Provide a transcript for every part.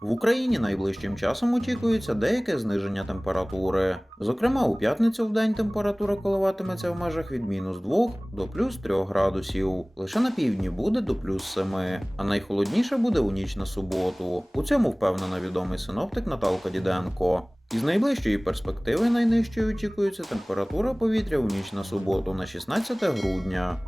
В Україні найближчим часом очікується деяке зниження температури. Зокрема, у п'ятницю в день температура коливатиметься в межах від мінус 2 до плюс 3 градусів. Лише на півдні буде до плюс 7, а найхолодніше буде у ніч на суботу. У цьому впевнена відомий синоптик Наталка Діденко. Із найближчої перспективи найнижчою очікується температура повітря у ніч на суботу на 16 грудня,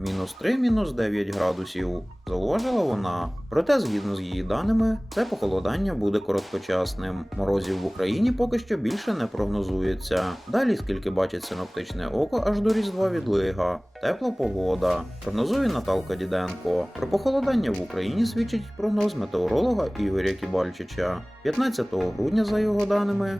мінус 3, мінус 9 градусів. Зауважила вона. Проте, згідно з її даними, це похолодання буде короткочасним. Морозів в Україні поки що більше не прогнозується. Далі, скільки бачить синоптичне око, аж до Різдва відлига. Тепла погода. Прогнозує Наталка Діденко. Про похолодання в Україні свідчить прогноз метеоролога Ігоря Кібальчича. 15 грудня, за його даними,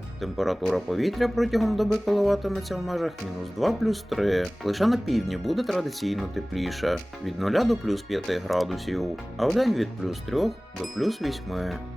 температура повітря протягом доби коливатиметься в межах мінус 2 плюс 3. Лише на півдні буде традиційно тепліше від 0 до плюс 5 градусів, а вдень від плюс 3 до плюс 8.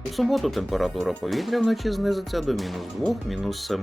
У суботу температура повітря вночі знизиться до мінус 2, мінус 7,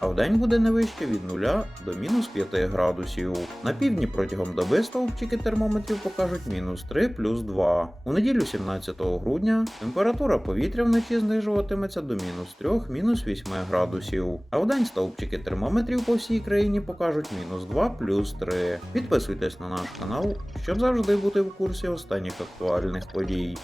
а вдень буде не вище від 0 до мінус 5 градусів. На півдні протягом доби стовпчики термометрів покажуть мінус 3 плюс 2. У неділю 17 грудня температура повітря вночі знижуватиметься до мінус 3, мінус 8 градусів, а вдень стовпчики термометрів по всій країні покажуть мінус 2 плюс 3. Підписуйтесь на наш канал, щоб завжди бути в курсі останніх актуальних подій.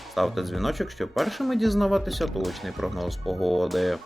Ставте дзвіночок, щоб першими дізнаватися точний прогноз погоди.